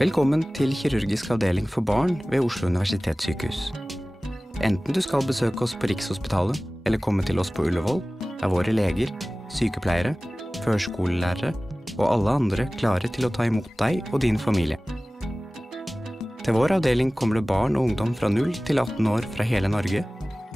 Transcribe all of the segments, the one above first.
Velkommen til kirurgisk avdeling for barn ved Oslo universitetssykehus. Enten du skal besøke oss på Rikshospitalet eller komme til oss på Ullevål, er våre leger, sykepleiere, førskolelærere og alle andre klare til å ta imot deg og din familie. Til vår avdeling kommer det barn og ungdom fra 0 til 18 år fra hele Norge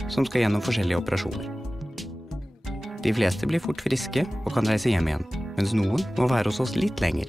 som skal gjennom forskjellige operasjoner. De fleste blir fort friske og kan reise hjem igjen, mens noen må være hos oss litt lenger.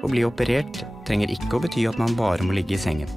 Å bli operert trenger ikke å bety at man bare må ligge i sengen.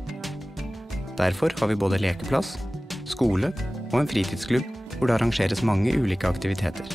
Derfor har vi både lekeplass, skole og en fritidsklubb hvor det arrangeres mange ulike aktiviteter.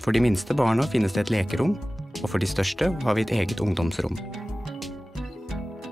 For de minste barna finnes det et lekerom, og for de største har vi et eget ungdomsrom.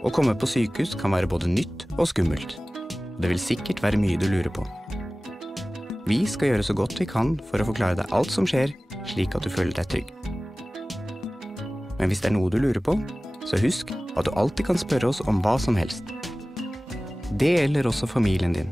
Å komme på sykehus kan være både nytt og skummelt. Det vil sikkert være mye du lurer på. Vi skal gjøre så godt vi kan for å forklare deg alt som skjer, slik at du føler deg trygg. Men hvis det er noe du lurer på, så husk at du alltid kan spørre oss om hva som helst. Det gjelder også familien din.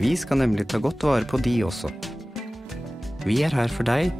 Vi skal nemlig ta godt vare på de også. Vi er her for deg,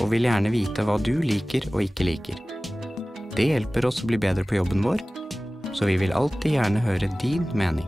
og vil gjerne vite hva du liker og ikke liker. Det hjelper oss å bli bedre på jobben vår, så vi vil alltid gjerne høre din mening.